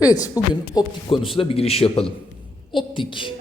Evet, bugün optik konusuna bir giriş yapalım. Optik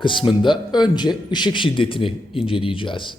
kısmında önce ışık şiddetini inceleyeceğiz.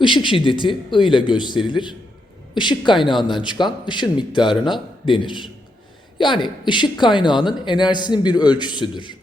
Işık şiddeti I ile gösterilir. Işık kaynağından çıkan ışın miktarına denir. Yani ışık kaynağının enerjisinin bir ölçüsüdür.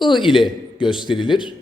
I ile gösterilir.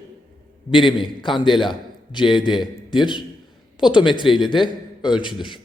Birimi kandela CD''dir. Fotometre ile de ölçülür.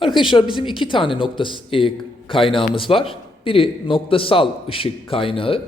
Arkadaşlar bizim iki tane nokta e, kaynağımız var. Biri noktasal ışık kaynağı,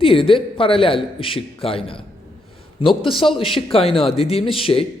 diğeri de paralel ışık kaynağı. Noktasal ışık kaynağı dediğimiz şey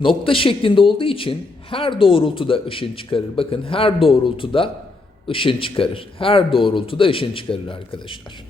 nokta şeklinde olduğu için her doğrultuda ışın çıkarır. Bakın her doğrultuda ışın çıkarır. Her doğrultuda ışın çıkarır arkadaşlar.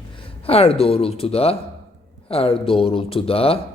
Her doğrultuda her doğrultuda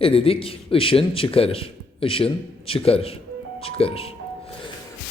ne dedik? Işın çıkarır. Işın çıkarır. Çıkarır.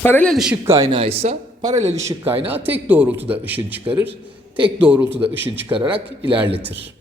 Paralel ışık kaynağı ise paralel ışık kaynağı tek doğrultuda ışın çıkarır. Tek doğrultuda ışın çıkararak ilerletir.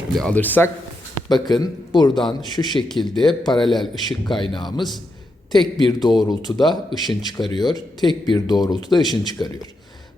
Şöyle alırsak bakın buradan şu şekilde paralel ışık kaynağımız tek bir doğrultuda ışın çıkarıyor. Tek bir doğrultuda ışın çıkarıyor.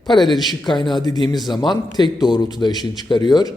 Paralel ışık kaynağı dediğimiz zaman tek doğrultuda ışın çıkarıyor.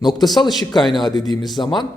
Noktasal ışık kaynağı dediğimiz zaman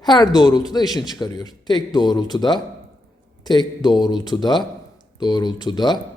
her doğrultuda ışın çıkarıyor. Tek doğrultuda tek doğrultuda doğrultuda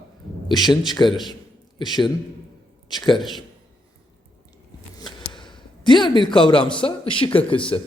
ışın çıkarır. Işın çıkarır. Diğer bir kavramsa ışık akısı.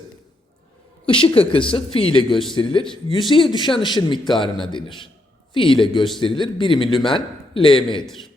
Işık akısı fi ile gösterilir. Yüzeye düşen ışın miktarına denir. Fi ile gösterilir. Birimi lümen LM'dir.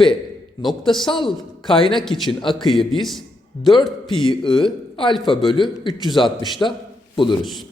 Ve noktasal kaynak için akıyı biz 4 pi I alfa bölü 360'da buluruz.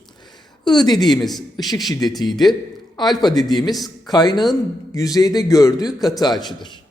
I dediğimiz ışık şiddetiydi. Alfa dediğimiz kaynağın yüzeyde gördüğü katı açıdır.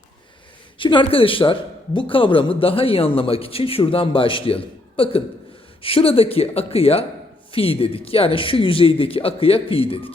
Şimdi arkadaşlar bu kavramı daha iyi anlamak için şuradan başlayalım. Bakın şuradaki akıya fi dedik. Yani şu yüzeydeki akıya fi dedik.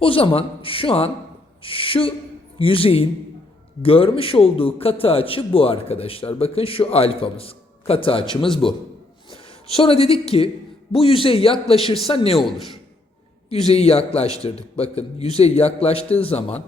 O zaman şu an şu yüzeyin görmüş olduğu katı açı bu arkadaşlar. Bakın şu alfamız. Katı açımız bu. Sonra dedik ki bu yüzey yaklaşırsa ne olur? Yüzeyi yaklaştırdık. Bakın yüzey yaklaştığı zaman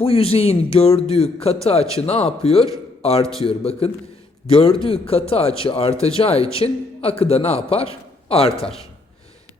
bu yüzeyin gördüğü katı açı ne yapıyor? Artıyor. Bakın gördüğü katı açı artacağı için akı da ne yapar? Artar.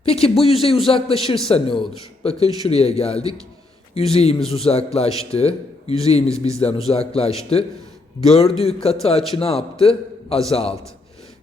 Peki bu yüzey uzaklaşırsa ne olur? Bakın şuraya geldik. Yüzeyimiz uzaklaştı. Yüzeyimiz bizden uzaklaştı. Gördüğü katı açı ne yaptı? Azaldı.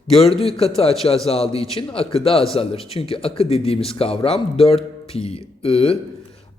Gördüğü katı açı azaldığı için akı da azalır. Çünkü akı dediğimiz kavram 4 pi i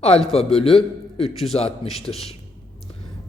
alfa bölü 360'tır.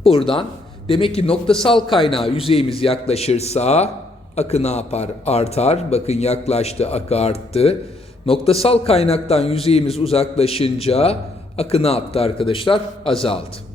Buradan demek ki noktasal kaynağı yüzeyimiz yaklaşırsa akı ne yapar? Artar. Bakın yaklaştı akı arttı. Noktasal kaynaktan yüzeyimiz uzaklaşınca akı ne yaptı arkadaşlar? Azaldı.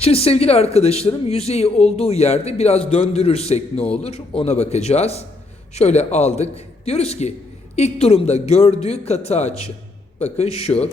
Şimdi sevgili arkadaşlarım yüzeyi olduğu yerde biraz döndürürsek ne olur ona bakacağız. Şöyle aldık. Diyoruz ki ilk durumda gördüğü katı açı. Bakın şu.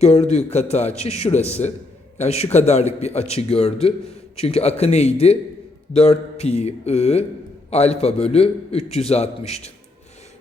Gördüğü katı açı şurası. Yani şu kadarlık bir açı gördü. Çünkü akı neydi? 4 pi i alfa bölü 360'tı.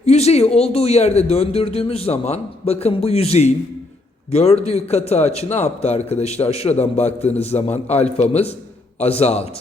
Yüzeyi olduğu yerde döndürdüğümüz zaman bakın bu yüzeyin gördüğü katı açı ne yaptı arkadaşlar? Şuradan baktığınız zaman alfamız azaldı.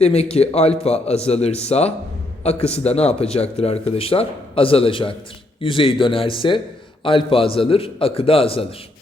Demek ki alfa azalırsa akısı da ne yapacaktır arkadaşlar? Azalacaktır. Yüzey dönerse alfa azalır, akı da azalır.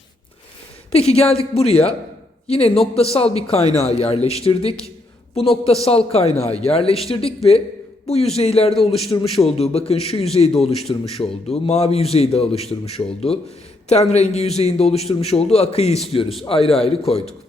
Peki geldik buraya. Yine noktasal bir kaynağı yerleştirdik. Bu noktasal kaynağı yerleştirdik ve bu yüzeylerde oluşturmuş olduğu, bakın şu yüzeyde oluşturmuş olduğu, mavi yüzeyde oluşturmuş olduğu, ten rengi yüzeyinde oluşturmuş olduğu akıyı istiyoruz. Ayrı ayrı koyduk.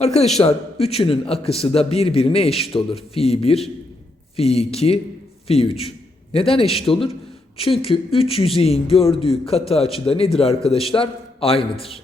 Arkadaşlar üçünün akısı da birbirine eşit olur. Fi 1, fi 2, fi 3. Neden eşit olur? Çünkü üç yüzeyin gördüğü katı açıda nedir arkadaşlar? Aynıdır.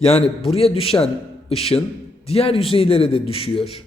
Yani buraya düşen ışın diğer yüzeylere de düşüyor.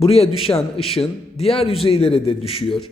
Buraya düşen ışın diğer yüzeylere de düşüyor.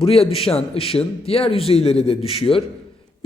Buraya düşen ışın diğer yüzeylere de düşüyor.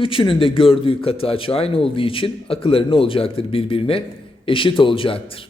Üçünün de gördüğü katı açı aynı olduğu için akıları ne olacaktır birbirine? Eşit olacaktır.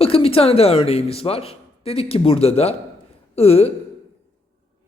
Bakın bir tane daha örneğimiz var. Dedik ki burada da I,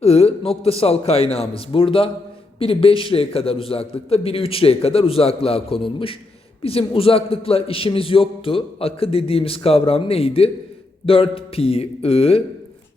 I noktasal kaynağımız burada. Biri 5R kadar uzaklıkta, biri 3R kadar uzaklığa konulmuş. Bizim uzaklıkla işimiz yoktu. Akı dediğimiz kavram neydi? 4 pi i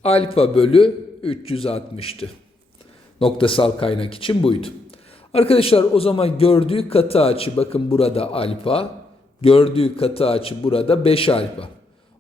alfa bölü 360'tı. Noktasal kaynak için buydu. Arkadaşlar o zaman gördüğü katı açı bakın burada alfa. Gördüğü katı açı burada 5 alfa.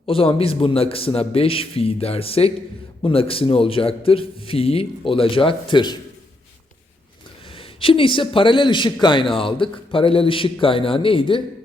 O zaman biz bunun akısına 5 fi dersek bunun akısı ne olacaktır? Fi olacaktır. Şimdi ise paralel ışık kaynağı aldık. Paralel ışık kaynağı neydi?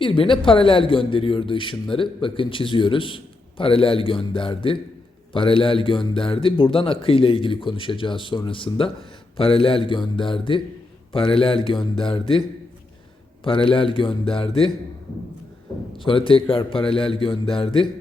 Birbirine paralel gönderiyordu ışınları. Bakın çiziyoruz. Paralel gönderdi. Paralel gönderdi. Buradan akı ile ilgili konuşacağız sonrasında. Paralel gönderdi. Paralel gönderdi. Paralel gönderdi. Sonra tekrar paralel gönderdi.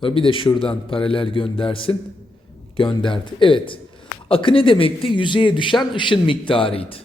Sonra bir de şuradan paralel göndersin. Gönderdi. Evet. Akı ne demekti? Yüzeye düşen ışın miktarıydı.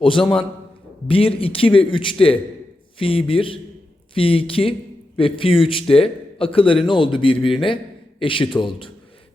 O zaman 1, 2 ve 3'te fi 1, fi 2 ve fi 3'te akıları ne oldu birbirine? Eşit oldu.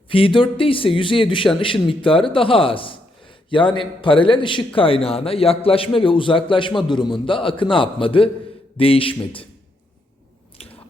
Fi 4'te ise yüzeye düşen ışın miktarı daha az. Yani paralel ışık kaynağına yaklaşma ve uzaklaşma durumunda akı ne yapmadı? Değişmedi.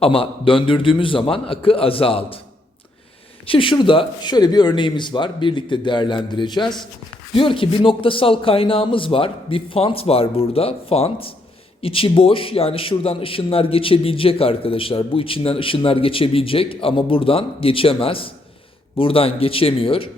Ama döndürdüğümüz zaman akı azaldı. Şimdi şurada şöyle bir örneğimiz var. Birlikte değerlendireceğiz. Diyor ki bir noktasal kaynağımız var. Bir fant var burada. Fant. İçi boş yani şuradan ışınlar geçebilecek arkadaşlar. Bu içinden ışınlar geçebilecek ama buradan geçemez. Buradan geçemiyor.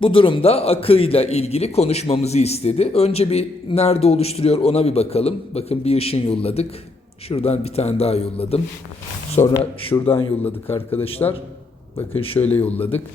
Bu durumda akıyla ilgili konuşmamızı istedi. Önce bir nerede oluşturuyor ona bir bakalım. Bakın bir ışın yolladık. Şuradan bir tane daha yolladım. Sonra şuradan yolladık arkadaşlar. Bakın şöyle yolladık.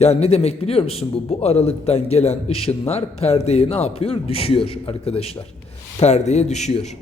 Yani ne demek biliyor musun bu? Bu aralıktan gelen ışınlar perdeye ne yapıyor? Düşüyor arkadaşlar. Perdeye düşüyor.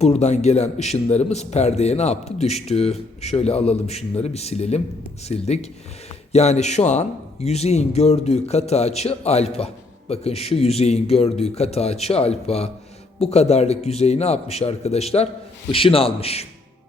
Buradan gelen ışınlarımız perdeye ne yaptı? Düştü. Şöyle alalım şunları bir silelim. Sildik. Yani şu an yüzeyin gördüğü katı açı alfa. Bakın şu yüzeyin gördüğü katı açı alfa. Bu kadarlık yüzeyi ne yapmış arkadaşlar? Işın almış.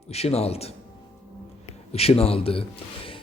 Işın aldı. Işın aldı.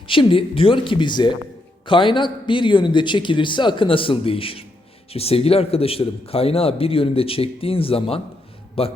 Şimdi diyor ki bize kaynak bir yönünde çekilirse akı nasıl değişir? Şimdi sevgili arkadaşlarım kaynağı bir yönünde çektiğin zaman bak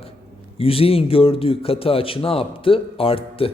yüzeyin gördüğü katı açı ne yaptı? Arttı.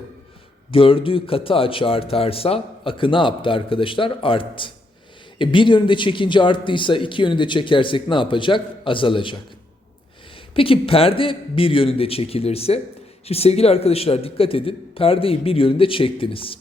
Gördüğü katı açı artarsa akı ne yaptı arkadaşlar? Arttı. E bir yönünde çekince arttıysa iki yönünde çekersek ne yapacak? Azalacak. Peki perde bir yönünde çekilirse, şimdi sevgili arkadaşlar dikkat edin, perdeyi bir yönünde çektiniz.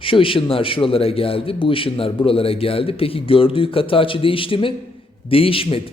Şu ışınlar şuralara geldi, bu ışınlar buralara geldi. Peki gördüğü katı açı değişti mi? Değişmedi.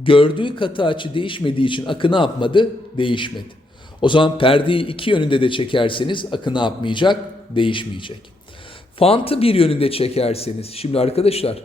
Gördüğü katı açı değişmediği için akı ne yapmadı? Değişmedi. O zaman perdeyi iki yönünde de çekerseniz akı ne yapmayacak? Değişmeyecek. Fantı bir yönünde çekerseniz, şimdi arkadaşlar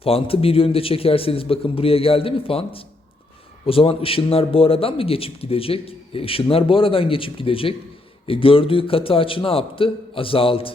fantı bir yönünde çekerseniz bakın buraya geldi mi fant? O zaman ışınlar bu aradan mı geçip gidecek? E, ışınlar bu aradan geçip gidecek. E, gördüğü katı açı ne yaptı? Azaldı.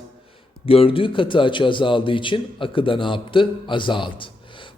Gördüğü katı açı azaldığı için akı da ne yaptı? Azaldı.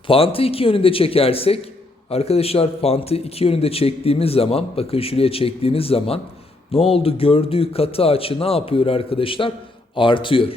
Fantı iki yönünde çekersek arkadaşlar fantı iki yönünde çektiğimiz zaman bakın şuraya çektiğiniz zaman ne oldu? Gördüğü katı açı ne yapıyor arkadaşlar? Artıyor.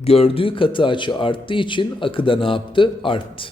Gördüğü katı açı arttığı için akı da ne yaptı? Arttı.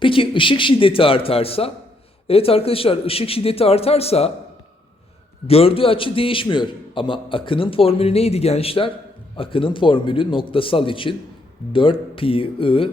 Peki ışık şiddeti artarsa Evet arkadaşlar ışık şiddeti artarsa gördüğü açı değişmiyor. Ama akının formülü neydi gençler? Akının formülü noktasal için 4 pi i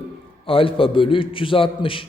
alfa bölü 360.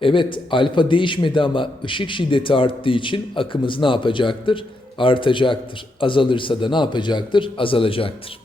Evet alfa değişmedi ama ışık şiddeti arttığı için akımız ne yapacaktır? Artacaktır. Azalırsa da ne yapacaktır? Azalacaktır.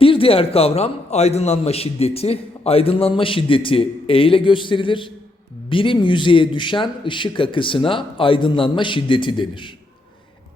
Bir diğer kavram aydınlanma şiddeti. Aydınlanma şiddeti E ile gösterilir birim yüzeye düşen ışık akısına aydınlanma şiddeti denir.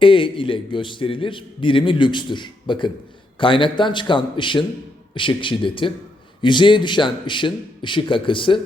E ile gösterilir, birimi lükstür. Bakın, kaynaktan çıkan ışın, ışık şiddeti, yüzeye düşen ışın, ışık akısı,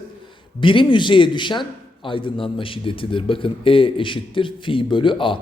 birim yüzeye düşen aydınlanma şiddetidir. Bakın E eşittir fi bölü A.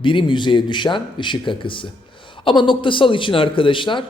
Birim yüzeye düşen ışık akısı. Ama noktasal için arkadaşlar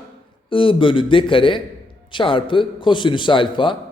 I bölü D kare çarpı kosinüs alfa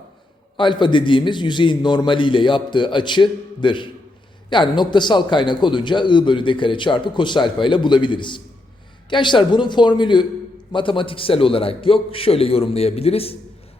Alfa dediğimiz yüzeyin normaliyle yaptığı açıdır. Yani noktasal kaynak olunca I bölü D kare çarpı kos alfa ile bulabiliriz. Gençler bunun formülü matematiksel olarak yok. Şöyle yorumlayabiliriz.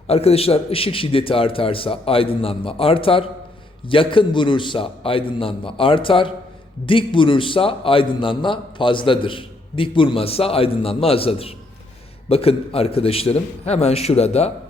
Arkadaşlar ışık şiddeti artarsa aydınlanma artar. Yakın vurursa aydınlanma artar. Dik vurursa aydınlanma fazladır. Dik vurmazsa aydınlanma azadır. Bakın arkadaşlarım hemen şurada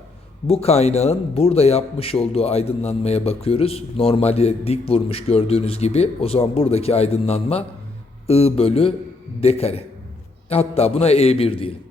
bu kaynağın burada yapmış olduğu aydınlanmaya bakıyoruz. Normalde dik vurmuş gördüğünüz gibi. O zaman buradaki aydınlanma I bölü D kare. Hatta buna E1 diyelim.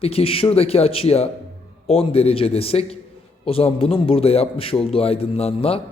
Peki şuradaki açıya 10 derece desek o zaman bunun burada yapmış olduğu aydınlanma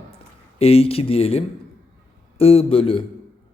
E2 diyelim. I bölü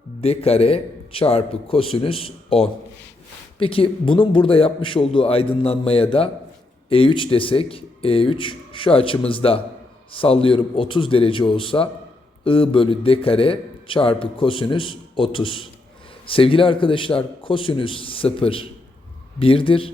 D kare çarpı kosinüs 10. Peki bunun burada yapmış olduğu aydınlanmaya da E3 desek E3 şu açımızda sallıyorum 30 derece olsa I bölü D kare çarpı kosinüs 30. Sevgili arkadaşlar kosinüs 0 1'dir.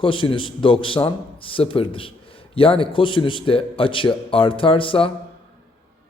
Kosinüs 90 sıfırdır. Yani kosinüste açı artarsa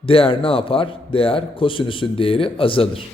değer ne yapar? Değer kosinüsün değeri azalır.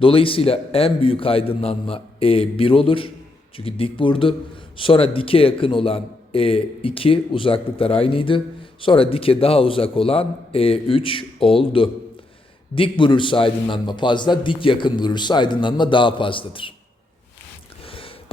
Dolayısıyla en büyük aydınlanma E1 olur. Çünkü dik vurdu. Sonra dike yakın olan E2 uzaklıklar aynıydı. Sonra dike daha uzak olan E3 oldu. Dik vurursa aydınlanma fazla, dik yakın vurursa aydınlanma daha fazladır.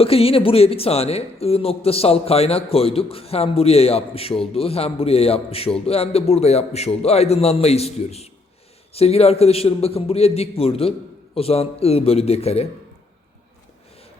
Bakın yine buraya bir tane I noktasal kaynak koyduk. Hem buraya yapmış olduğu, hem buraya yapmış olduğu, hem de burada yapmış olduğu aydınlanmayı istiyoruz. Sevgili arkadaşlarım bakın buraya dik vurdu. O zaman I bölü D kare.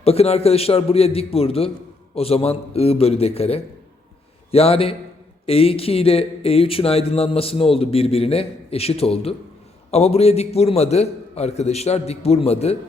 Bakın arkadaşlar buraya dik vurdu. O zaman I bölü D kare. Yani E2 ile E3'ün aydınlanması ne oldu birbirine? Eşit oldu. Ama buraya dik vurmadı arkadaşlar. Dik vurmadı.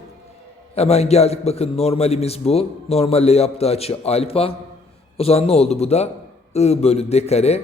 Hemen geldik bakın normalimiz bu. Normalle yaptığı açı alfa. O zaman ne oldu bu da? I bölü D kare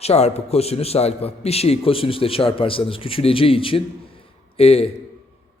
çarpı kosinüs alfa. Bir şeyi kosinüsle çarparsanız küçüleceği için E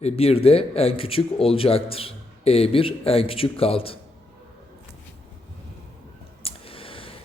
bir de en küçük olacaktır. E1 en küçük kaldı.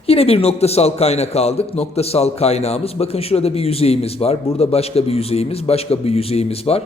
Yine bir noktasal kaynak aldık. Noktasal kaynağımız. Bakın şurada bir yüzeyimiz var. Burada başka bir yüzeyimiz, başka bir yüzeyimiz var.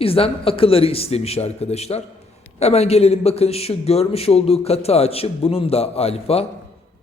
Bizden akıları istemiş arkadaşlar. Hemen gelelim bakın şu görmüş olduğu katı açı bunun da alfa,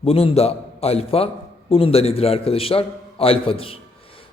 bunun da alfa, bunun da nedir arkadaşlar? Alfadır.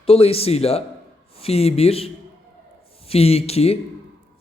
Dolayısıyla fi 1, fi 2,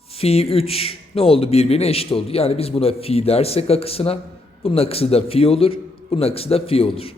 fi 3 ne oldu birbirine eşit oldu. Yani biz buna fi dersek akısına bunun akısı da fi olur, bunun akısı da fi olur.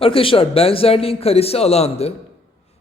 Arkadaşlar benzerliğin karesi alandı.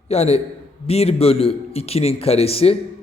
Yani 1 bölü 2'nin karesi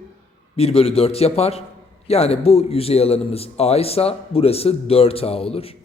1 bölü 4 yapar. Yani bu yüzey alanımız A ise burası 4A olur.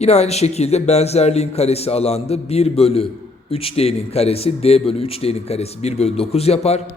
Yine aynı şekilde benzerliğin karesi alandı. 1 bölü 3D'nin karesi D bölü 3D'nin karesi 1 bölü 9 yapar.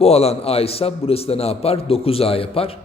Bu alan A ise burası da ne yapar? 9A yapar.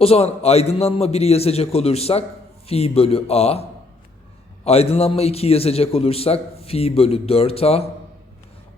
O zaman aydınlanma 1'i yazacak olursak fi bölü A. Aydınlanma 2'yi yazacak olursak fi bölü 4A.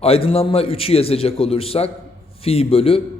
Aydınlanma 3'ü yazacak olursak fi bölü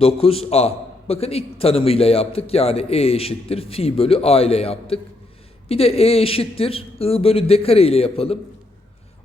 9A. Bakın ilk tanımıyla yaptık. Yani E eşittir fi bölü A ile yaptık. Bir de E eşittir I bölü D kare ile yapalım.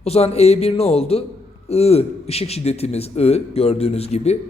O zaman E1 ne oldu? I ışık şiddetimiz I gördüğünüz gibi.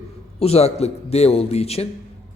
Uzaklık D olduğu için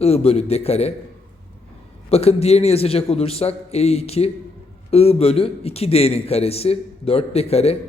I bölü D kare. Bakın diğerini yazacak olursak E2 I bölü 2D'nin karesi 4D kare.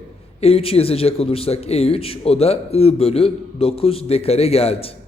E3'ü yazacak olursak E3 o da I bölü 9D kare geldi.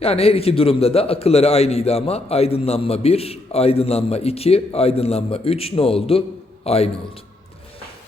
Yani her iki durumda da akıları aynıydı ama aydınlanma 1, aydınlanma 2, aydınlanma 3 ne oldu? Aynı oldu.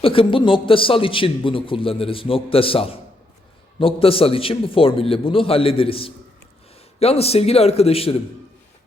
Bakın bu noktasal için bunu kullanırız. Noktasal. Noktasal için bu formülle bunu hallederiz. Yalnız sevgili arkadaşlarım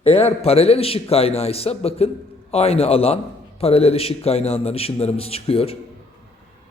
eğer paralel ışık kaynağıysa bakın aynı alan paralel ışık kaynağından ışınlarımız çıkıyor.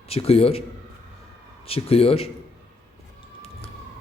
Çıkıyor. Çıkıyor.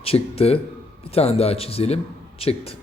Çıktı. Bir tane daha çizelim. Çıktı.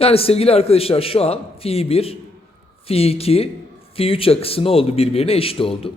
Yani sevgili arkadaşlar şu an fi 1, fi 2, fi 3 akısı ne oldu birbirine eşit oldu.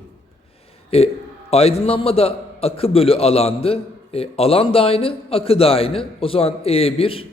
E, aydınlanma da akı bölü alandı. E, alan da aynı, akı da aynı. O zaman E1,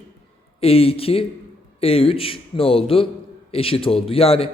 E2, E3 ne oldu? Eşit oldu. Yani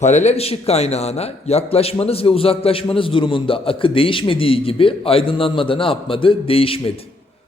paralel ışık kaynağına yaklaşmanız ve uzaklaşmanız durumunda akı değişmediği gibi aydınlanmada ne yapmadı? Değişmedi.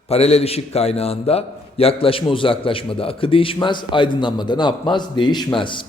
Paralel ışık kaynağında yaklaşma uzaklaşmada akı değişmez, aydınlanmada ne yapmaz? Değişmez.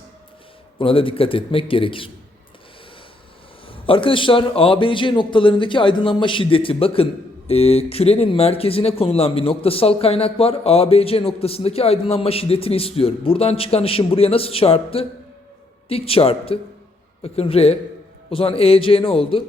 Buna da dikkat etmek gerekir. Arkadaşlar ABC noktalarındaki aydınlanma şiddeti bakın e, kürenin merkezine konulan bir noktasal kaynak var. ABC noktasındaki aydınlanma şiddetini istiyor. Buradan çıkan ışın buraya nasıl çarptı? Dik çarptı. Bakın R. O zaman EC ne oldu?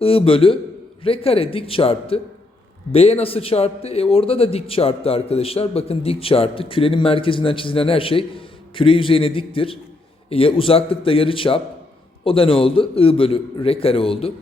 I bölü R kare dik çarptı. B'ye nasıl çarptı? E orada da dik çarptı arkadaşlar. Bakın dik çarptı. Kürenin merkezinden çizilen her şey küre yüzeyine diktir. E, uzaklık da yarı çap. O da ne oldu? I bölü R kare oldu.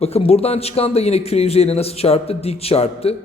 Bakın buradan çıkan da yine küre yüzeyine nasıl çarptı? Dik çarptı.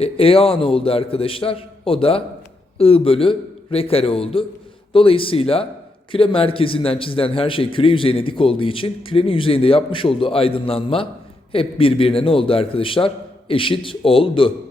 E, EA ne oldu arkadaşlar? O da I bölü R kare oldu. Dolayısıyla küre merkezinden çizilen her şey küre yüzeyine dik olduğu için kürenin yüzeyinde yapmış olduğu aydınlanma hep birbirine ne oldu arkadaşlar? Eşit oldu.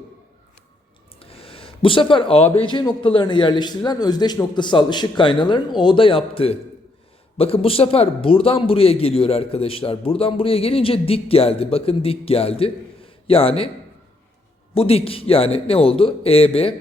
Bu sefer ABC noktalarına yerleştirilen özdeş noktasal ışık kaynalarının O'da yaptığı. Bakın bu sefer buradan buraya geliyor arkadaşlar. Buradan buraya gelince dik geldi. Bakın dik geldi. Yani bu dik yani ne oldu? EB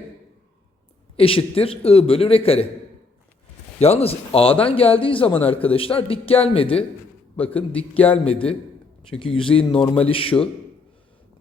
eşittir I bölü R kare. Yalnız A'dan geldiği zaman arkadaşlar dik gelmedi. Bakın dik gelmedi. Çünkü yüzeyin normali şu.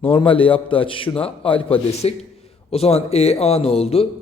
Normalle yaptığı açı şuna alfa desek. O zaman EA ne oldu?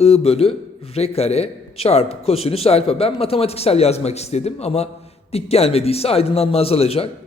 I bölü R kare çarpı kosinüs alfa. Ben matematiksel yazmak istedim ama dik gelmediyse aydınlanma azalacak.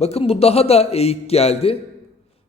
Bakın bu daha da eğik geldi.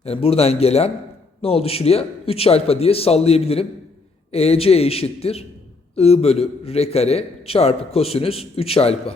Yani buradan gelen ne oldu şuraya? 3 alfa diye sallayabilirim. EC eşittir. I bölü R kare çarpı kosinüs 3 alfa.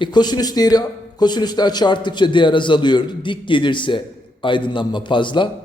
E kosinüs değeri kosinüs de açı arttıkça değer azalıyordu. Dik gelirse aydınlanma fazla.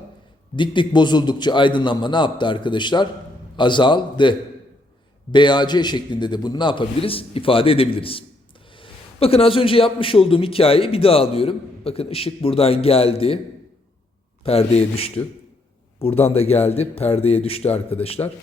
Diklik bozuldukça aydınlanma ne yaptı arkadaşlar? Azaldı. BAC şeklinde de bunu ne yapabiliriz? İfade edebiliriz. Bakın az önce yapmış olduğum hikayeyi bir daha alıyorum. Bakın ışık buradan geldi. Perdeye düştü. Buradan da geldi. Perdeye düştü arkadaşlar.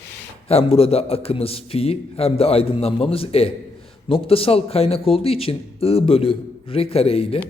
Hem burada akımız fi hem de aydınlanmamız e. Noktasal kaynak olduğu için I bölü R kare ile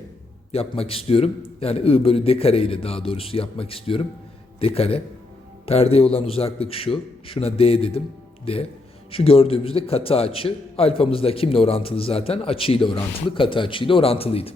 yapmak istiyorum. Yani I bölü D kare ile daha doğrusu yapmak istiyorum. D kare. Perdeye olan uzaklık şu. Şuna D dedim. D. Şu gördüğümüzde katı açı. Alfamız da kimle orantılı zaten? Açıyla orantılı. Katı açıyla orantılıydı.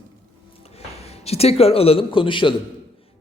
Şimdi tekrar alalım konuşalım.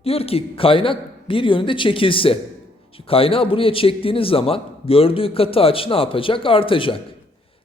Diyor ki kaynak bir yönünde çekilse. Şimdi kaynağı buraya çektiğiniz zaman gördüğü katı açı ne yapacak? Artacak.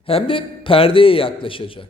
Hem de perdeye yaklaşacak.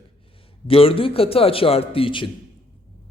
Gördüğü katı açı arttığı için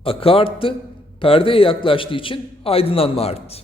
akı arttı. Perdeye yaklaştığı için aydınlanma arttı.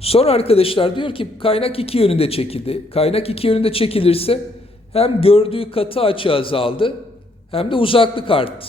Sonra arkadaşlar diyor ki kaynak iki yönünde çekildi. Kaynak iki yönünde çekilirse hem gördüğü katı açı azaldı hem de uzaklık arttı.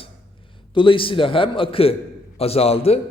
Dolayısıyla hem akı azaldı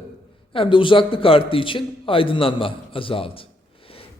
hem de uzaklık arttığı için aydınlanma azaldı.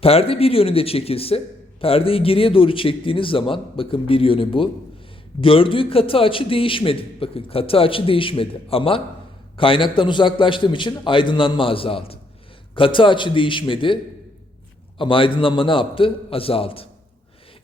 Perde bir yönünde çekilse perdeyi geriye doğru çektiğiniz zaman bakın bir yönü bu. Gördüğü katı açı değişmedi. Bakın katı açı değişmedi ama kaynaktan uzaklaştığım için aydınlanma azaldı. Katı açı değişmedi ama aydınlanma ne yaptı? Azaldı.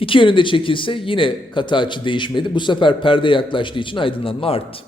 İki yönünde çekilse yine katı açı değişmedi. Bu sefer perde yaklaştığı için aydınlanma arttı.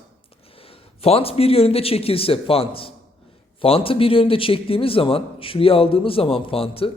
Fant bir yönünde çekilse fant. Fantı bir yönünde çektiğimiz zaman, şuraya aldığımız zaman fantı,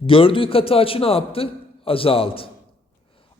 gördüğü katı açı ne yaptı? Azaldı.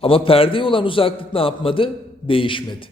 Ama perdeye olan uzaklık ne yapmadı? Değişmedi.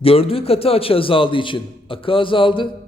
Gördüğü katı açı azaldığı için akı azaldı.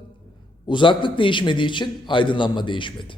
Uzaklık değişmediği için aydınlanma değişmedi.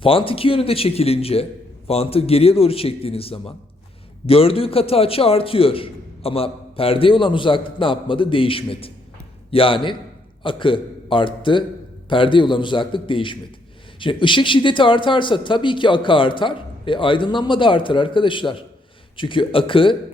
Fant iki yönünde çekilince, fantı geriye doğru çektiğiniz zaman gördüğü katı açı artıyor. Ama perdeye olan uzaklık ne yapmadı? Değişmedi. Yani akı arttı, perdeye olan uzaklık değişmedi. Şimdi ışık şiddeti artarsa tabii ki akı artar. E, aydınlanma da artar arkadaşlar. Çünkü akı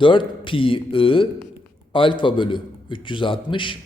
4 pi i alfa bölü 360.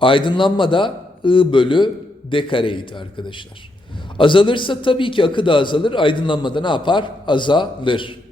Aydınlanma da I bölü D kareydi arkadaşlar. Azalırsa tabii ki akı da azalır. Aydınlanma da ne yapar? Azalır.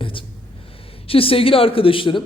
Evet. Şimdi sevgili arkadaşlarım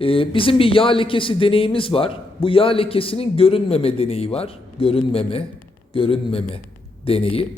e, bizim bir yağ lekesi deneyimiz var. Bu yağ lekesinin görünmeme deneyi var. Görünmeme, görünmeme deneyi.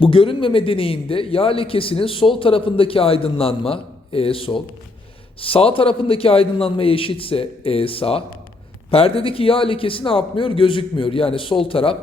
Bu görünmeme deneyinde yağ lekesinin sol tarafındaki aydınlanma E sol, sağ tarafındaki aydınlanma eşitse E sağ, Perdedeki yağ lekesi ne yapmıyor? Gözükmüyor. Yani sol taraf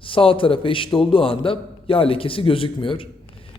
sağ tarafa eşit olduğu anda yağ lekesi gözükmüyor.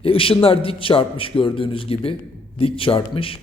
E, ışınlar dik çarpmış gördüğünüz gibi. Dik çarpmış.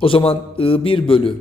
O zaman I1 bölü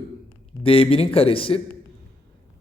D1'in karesi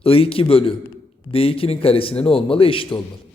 I2 bölü D2'nin karesine ne olmalı? Eşit olmalı.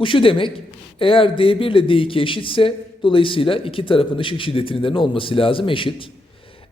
Bu şu demek, eğer D1 ile D2 eşitse dolayısıyla iki tarafın ışık şiddetinin de ne olması lazım? Eşit.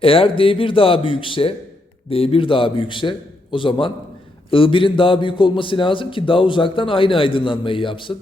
Eğer D1 daha büyükse, D1 daha büyükse o zaman I1'in daha büyük olması lazım ki daha uzaktan aynı aydınlanmayı yapsın.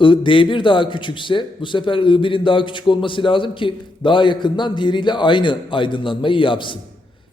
I- D1 daha küçükse bu sefer I1'in daha küçük olması lazım ki daha yakından diğeriyle aynı aydınlanmayı yapsın.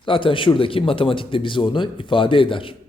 Zaten şuradaki matematikte bize onu ifade eder.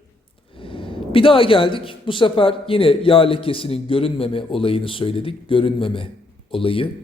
Bir daha geldik. Bu sefer yine yağ lekesinin görünmeme olayını söyledik. Görünmeme olayı.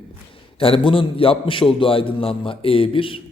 Yani bunun yapmış olduğu aydınlanma E1.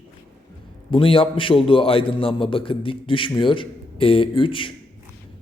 Bunun yapmış olduğu aydınlanma bakın dik düşmüyor. E3.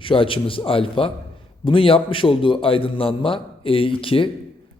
Şu açımız alfa. Bunun yapmış olduğu aydınlanma E2.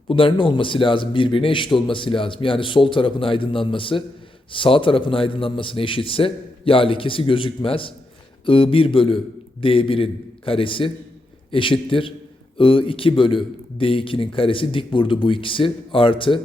Bunların olması lazım? Birbirine eşit olması lazım. Yani sol tarafın aydınlanması sağ tarafın aydınlanmasına eşitse yağ lekesi gözükmez. I1 bölü D1'in karesi eşittir. I2 bölü D2'nin karesi dik vurdu bu ikisi artı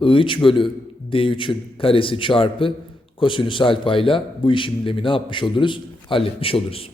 I3 bölü D3'ün karesi çarpı kosinüs alfa ile bu işlemini ne yapmış oluruz? Halletmiş oluruz.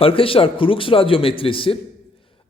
Arkadaşlar Crookes radyometresi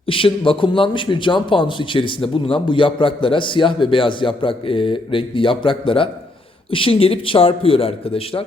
ışın vakumlanmış bir cam panusu içerisinde bulunan bu yapraklara siyah ve beyaz yaprak e, renkli yapraklara ışın gelip çarpıyor arkadaşlar.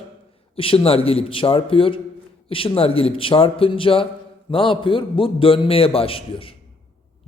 Işınlar gelip çarpıyor. Işınlar gelip çarpınca ne yapıyor? Bu dönmeye başlıyor.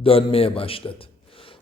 Dönmeye başladı.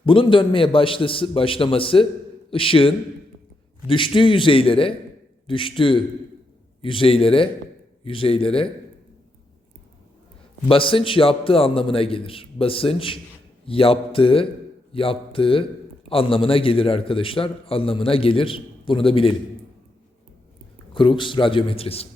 Bunun dönmeye başlası, başlaması ışığın düştüğü yüzeylere, düştüğü yüzeylere, yüzeylere basınç yaptığı anlamına gelir. Basınç yaptığı, yaptığı anlamına gelir arkadaşlar. Anlamına gelir. Bunu da bilelim. Crookes radyometresi.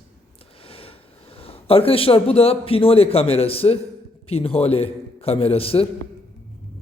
Arkadaşlar bu da pinhole kamerası. Pinhole kamerası.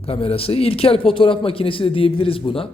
Kamerası. İlkel fotoğraf makinesi de diyebiliriz buna.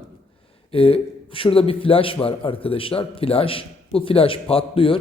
Ee, şurada bir flash var arkadaşlar. Flash. Bu flash patlıyor.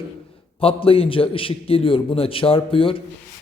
Patlayınca ışık geliyor buna çarpıyor.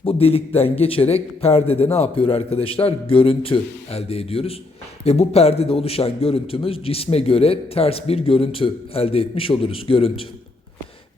Bu delikten geçerek perdede ne yapıyor arkadaşlar? Görüntü elde ediyoruz. Ve bu perdede oluşan görüntümüz cisme göre ters bir görüntü elde etmiş oluruz. Görüntü.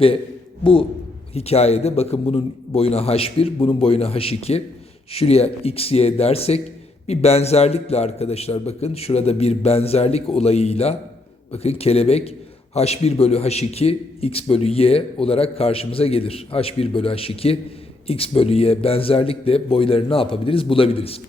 Ve bu hikayede bakın bunun boyuna H1, bunun boyuna H2. Şuraya XY dersek bir benzerlikle arkadaşlar bakın şurada bir benzerlik olayıyla bakın kelebek H1 bölü H2 X bölü Y olarak karşımıza gelir. H1 bölü H2 X bölü Y benzerlikle boylarını ne yapabiliriz? Bulabiliriz.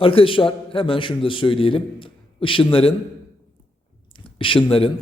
Arkadaşlar hemen şunu da söyleyelim. Işınların ışınların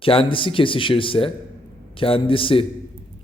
kendisi kesişirse kendisi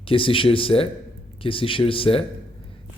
kesişirse kesişirse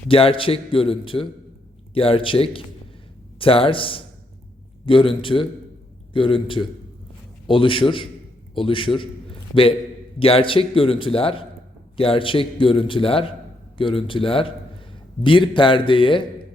gerçek görüntü gerçek ters görüntü görüntü oluşur oluşur ve gerçek görüntüler gerçek görüntüler görüntüler bir perdeye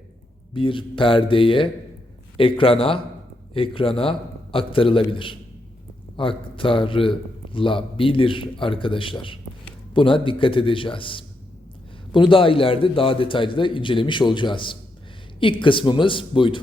bir perdeye ekrana ekrana aktarılabilir. Aktarılabilir arkadaşlar. Buna dikkat edeceğiz. Bunu daha ileride daha detaylı da incelemiş olacağız. İlk kısmımız buydu.